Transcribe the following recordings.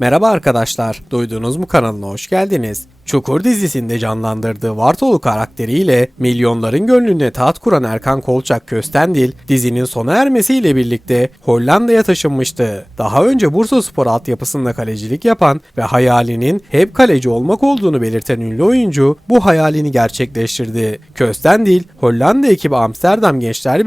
Merhaba arkadaşlar, duydunuz mu kanalına hoş geldiniz. Çukur dizisinde canlandırdığı Vartolu karakteriyle milyonların gönlüne taht kuran Erkan Kolçak Köstendil, dizinin sona ermesiyle birlikte Hollanda'ya taşınmıştı. Daha önce Bursa Spor altyapısında kalecilik yapan ve hayalinin hep kaleci olmak olduğunu belirten ünlü oyuncu bu hayalini gerçekleştirdi. Köstendil, Hollanda ekibi Amsterdam Gençler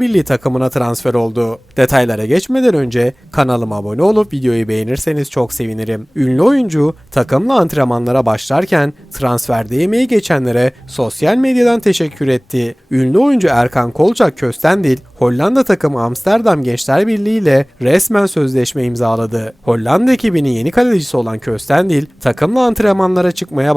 Birliği takımına transfer oldu. Detaylara geçmeden önce kanalıma abone olup videoyu beğenirseniz çok sevinirim. Ünlü oyuncu takımla antrenmanlara başlarken transferde emeği geçenlere sosyal medyadan teşekkür etti. Ünlü oyuncu Erkan Kolçak Köstendil, Hollanda takımı Amsterdam Gençler Birliği ile resmen sözleşme imzaladı. Hollanda ekibinin yeni kalecisi olan Köstendil, takımla antrenmanlara çıkmaya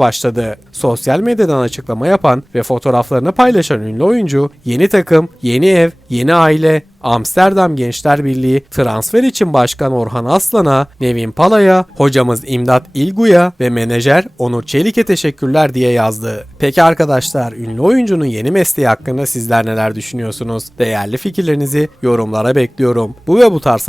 başladı. Sosyal medyadan açıklama yapan ve fotoğraflarını paylaşan ünlü oyuncu, yeni takım, yeni ev, yeni aile, Amsterdam Gençler Birliği transfer için Başkan Orhan Aslan'a, Nevin Pala'ya, hocamız İmdat İlgu'ya ve menajer Onur Çelik'e teşekkürler diye yazdı. Peki arkadaşlar ünlü oyuncunun yeni mesleği hakkında sizler neler düşünüyorsunuz? Değerli fikirlerinizi yorumlara bekliyorum. Bu ve bu tarz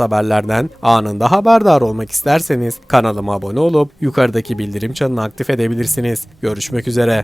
haberlerden anında haberdar olmak isterseniz kanalıma abone olup yukarıdaki bildirim çanını aktif edebilirsiniz. Görüşmek üzere.